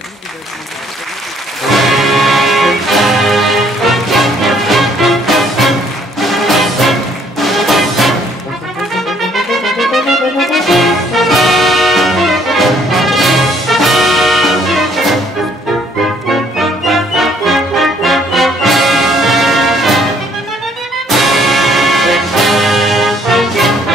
very